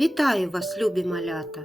Вітаю вас, любі малята!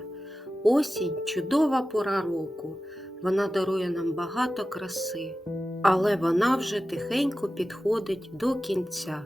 Осінь чудова пора року. Вона дарує нам багато краси, але вона вже тихенько підходить до кінця.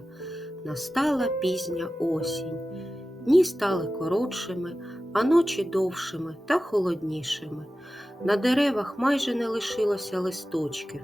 Настала пізня осінь. Дні стали коротшими, а ночі довшими та холоднішими. На деревах майже не лишилося листочків.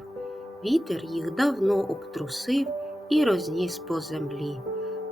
Вітер їх давно обтрусив і розніс по землі.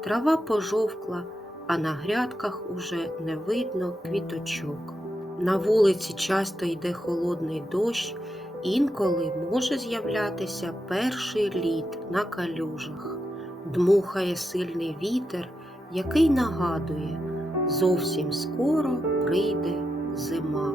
Трава пожовкла, а на грядках уже не видно квіточок. На вулиці часто йде холодний дощ, інколи може з'являтися перший лід на калюжах. Дмухає сильний вітер, який нагадує, зовсім скоро прийде зима.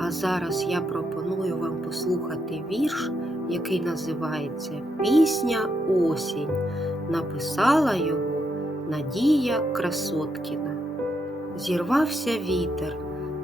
А зараз я пропоную вам послухати вірш, який називається Пісня осінь. Написала його Надія Красоткіна. Зірвався вітер,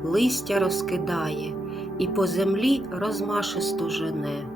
листя розкидає і по землі розмашисто жене.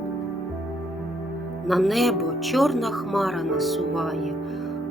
На небо чорна хмара насуває,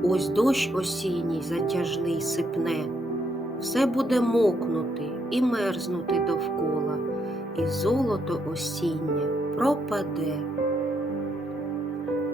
ось дощ осінній затяжний сипне. Все буде мокнути і мерзнути довкола, і золото осіннє пропаде.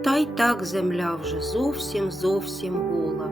Та й так земля вже зовсім зовсім гола,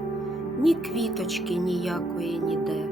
ні квіточки ніякої ніде.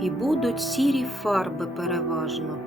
І будуть сірі фарби переважно,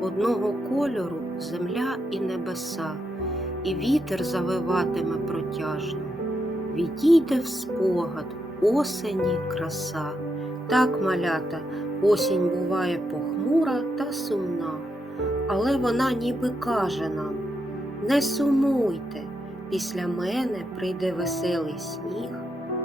одного кольору земля і небеса, і вітер завиватиме протяжно. Відійде в спогад осені краса. Так, малята, осінь буває похмура та сумна, але вона ніби каже нам не сумуйте, після мене прийде веселий сніг,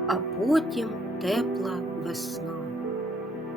а потім тепла весна.